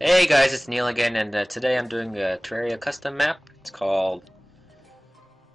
Hey guys, it's Neil again, and uh, today I'm doing a Terraria custom map. It's called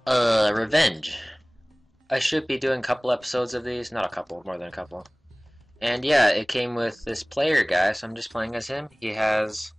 uh, Revenge. I should be doing a couple episodes of these, not a couple, more than a couple. And yeah, it came with this player guy, so I'm just playing as him. He has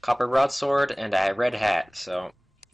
copper broadsword and a red hat, so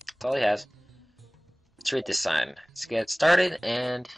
that's all he has. Let's read this sign. Let's get started, and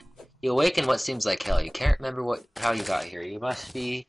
you awaken what seems like hell. You can't remember what how you got here. You must be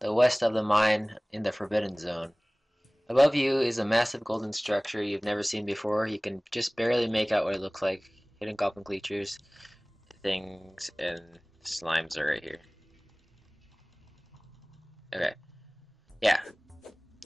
the west of the mine in the Forbidden Zone. Above you is a massive golden structure you've never seen before. You can just barely make out what it looks like. Hidden goblin creatures, things, and slimes are right here. Okay. Yeah.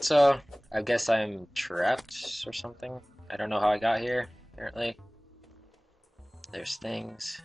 So, I guess I'm trapped or something. I don't know how I got here, apparently. There's things.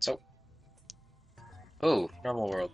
So, Oh, normal world.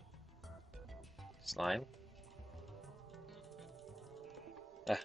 Slime. Ah.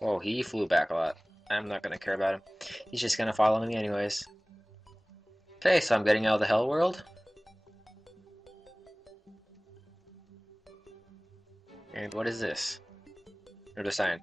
Whoa, he flew back a lot. I'm not gonna care about him. He's just gonna follow me anyways. Okay, so I'm getting out of the hell world. And what is this? Another sign.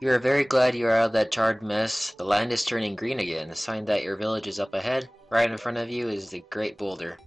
You are very glad you are out of that charred mess. The land is turning green again, a sign that your village is up ahead. Right in front of you is the Great Boulder.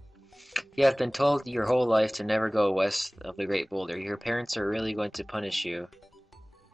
You have been told your whole life to never go west of the Great Boulder. Your parents are really going to punish you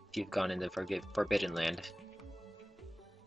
if you've gone into Forbidden Land.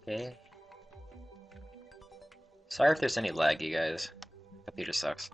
Okay. Sorry if there's any lag, you guys. Computer sucks.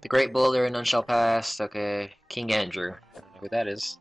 The Great Boulder and none shall pass. Okay. King Andrew. I don't know who that is.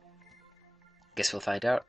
Guess we'll find out.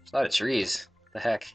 There's a lot of trees. The heck.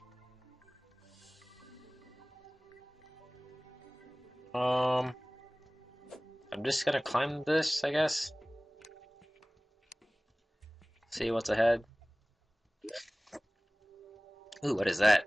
Um, I'm just gonna climb this, I guess. See what's ahead. Ooh, what is that?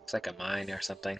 Looks like a mine or something.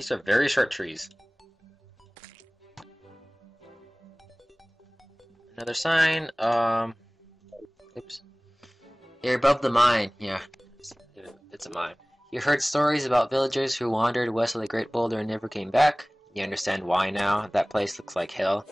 These are very short trees. Another sign. Um, oops. You're above the mine. Yeah, it's a mine. You heard stories about villagers who wandered west of the Great Boulder and never came back. You understand why now. That place looks like hell.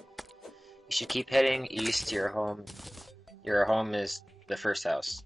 You should keep heading east to your home. Your home is the first house.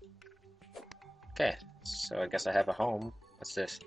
Okay, so I guess I have a home. What's this?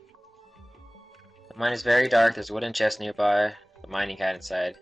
The mine is very dark. There's a wooden chest nearby. The mining hat inside.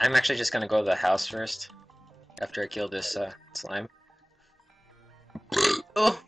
I'm actually just gonna go to the house first. After I kill this uh, slime. oh!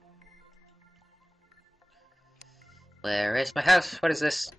Where is my house? What is this?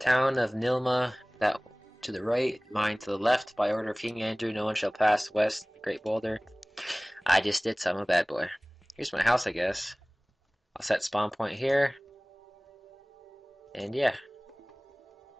Town of Nilma, that to the right, mine to the left. By order of King Andrew, no one shall pass west, Great Boulder. I just did, so I'm a bad boy. Here's my house, I guess. I'll set spawn point here. And yeah.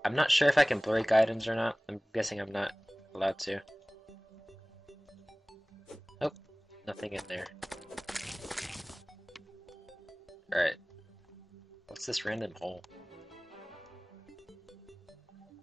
I'm not sure if I can break items or not. I'm guessing I'm not allowed to. Oh, nothing in there. Alright. What's this random hole?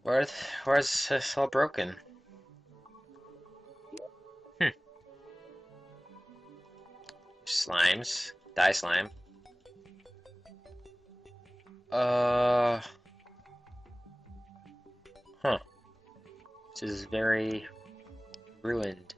Where, where's this all broken? Hmm. Slimes. Die slime. Uh... Huh. This is very ruined.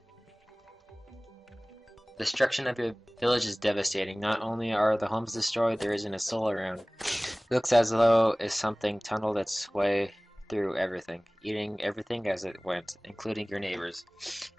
Destruction of your village is devastating. Not only are the homes destroyed, there isn't a soul around. It looks as though is something tunneled its way through everything, eating everything as it went, including your neighbors.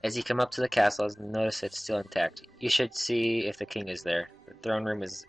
As you come up to the castle, notice it's still intact. You should see if the king is there. The throne room is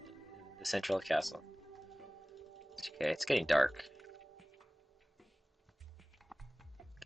the central castle. Okay, it's getting dark.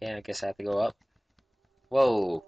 Okay, I guess I have to go up. Whoa!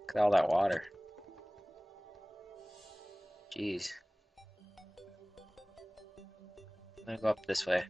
Look at all that water. Jeez. I'm gonna go up this way.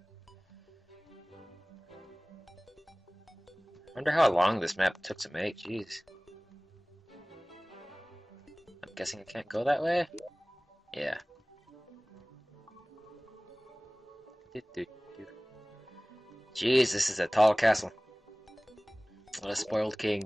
wonder how long this map took to make, jeez. I'm guessing I can't go that way? Jeez, this is a tall castle. What a spoiled king.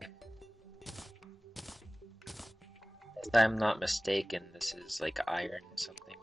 If I'm not mistaken, this is like iron or something.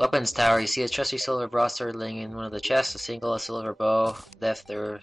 Weapons tower, you see a trusty silver broadsword laying in one of the chests, a single a silver bow, left there,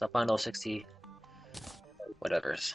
a bundle 60 whatevers.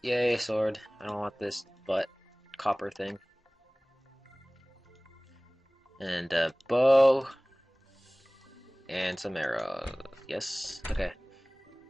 Yay, sword. I don't want this butt copper thing. And a bow. And some arrows. Yes, okay.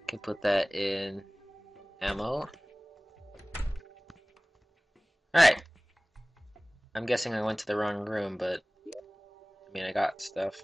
Can put that in ammo. Alright. I'm guessing I went to the wrong room, but I mean I got stuff.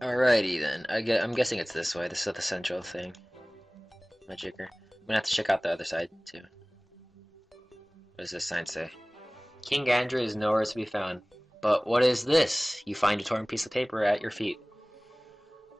Alrighty then. I get, I'm guessing it's this way. This is the central thing. My jigger. I'm gonna have to check out the other side too. What does this sign say? King Andrew is nowhere to be found. But what is this? You find a torn piece of paper at your feet.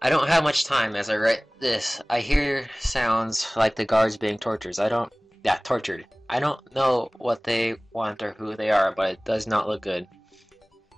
I don't have much time as I write this. I hear sounds like the guards being tortured. I don't... Yeah, tortured. I don't know what they want or who they are, but it does not look good.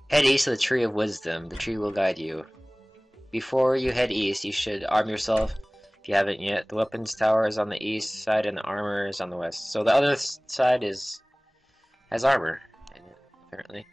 Head east to the Tree of Wisdom. The tree will guide you. Before you head east, you should arm yourself if you haven't yet. The weapons tower is on the east side and the armor is on the west. So the other side is has armor apparently.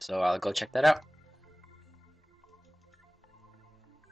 So I'll go check that out.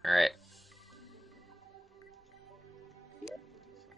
Alright.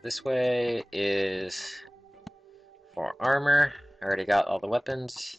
This way is for armor. I already got all the weapons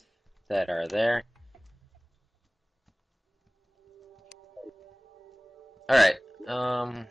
that are there. Alright, um...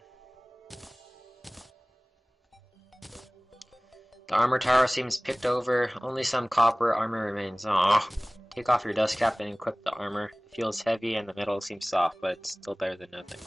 The armor tower seems picked over. Only some copper armor remains. Aw. Take off your dust cap and equip the armor. It feels heavy and the metal seems soft, but it's still better than nothing.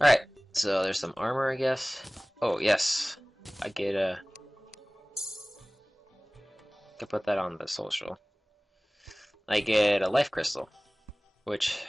Alright, so there's some armor, I guess. Oh, yes. I get a... I can put that on the social. I get a life crystal, which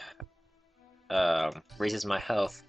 um, raises my health.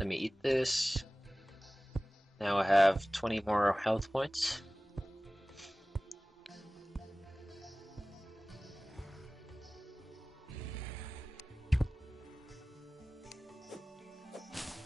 Let me eat this. Now I have 20 more health points.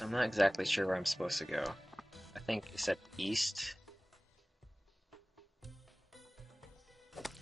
I'm not exactly sure where I'm supposed to go. I think it said east.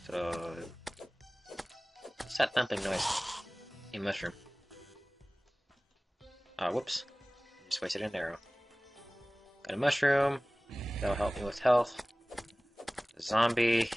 So... What's that thumping noise? A mushroom. Ah, uh, whoops. Wasted an arrow. Got a mushroom. That'll help me with health. A zombie.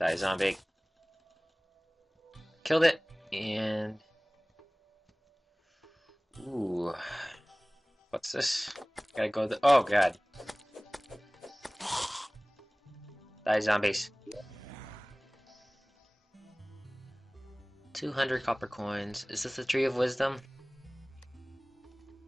Die zombie. Killed it. And Ooh. What's this? Gotta go the- Oh god. Die zombies. 200 copper coins. Is this the Tree of Wisdom?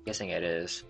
Guessing it is.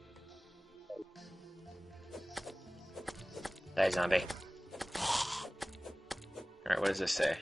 Die zombie. Alright, what does this say?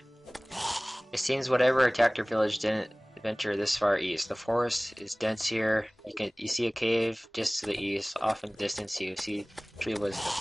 It seems whatever attacked your village didn't venture this far east. The forest is dense here. You can you see a cave just to the east. Off in the distance, you see tree of wisdom.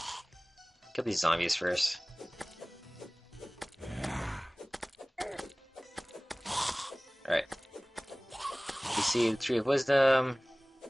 Kill these zombies first. Alright. You see the tree of wisdom.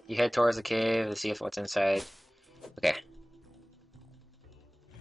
You head towards the cave to see if what's inside. Okay.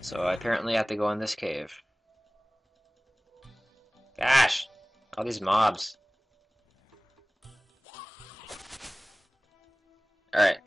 So I apparently have to go in this cave. Gosh! All these mobs. Alright.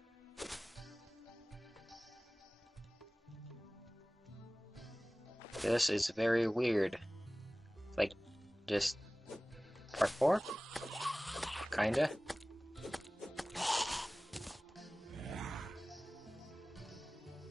This is very weird. Like, just part four? Kinda.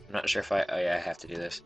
I'm not sure if I. Oh, yeah, I have to do this.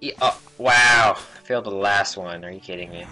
Yeah, oh, wow! Failed the last one. Are you kidding me?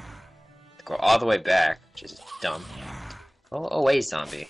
Go all the way back, which is dumb. Oh, oh, go away, zombie.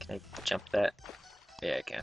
Can I jump that? Yeah, I can.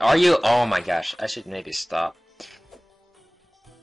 Are you? Oh my gosh, I should maybe stop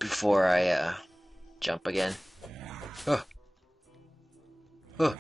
before I uh, jump again. Huh. Huh.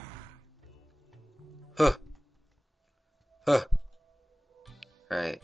Huh. Huh. Right.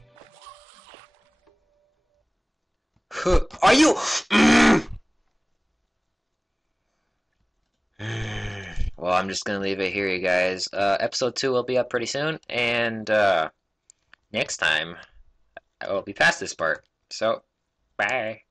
Huh. Are you? well, I'm just gonna leave it here, you guys. Uh, episode two will be up pretty soon, and uh, next time I will be past this part. So, bye.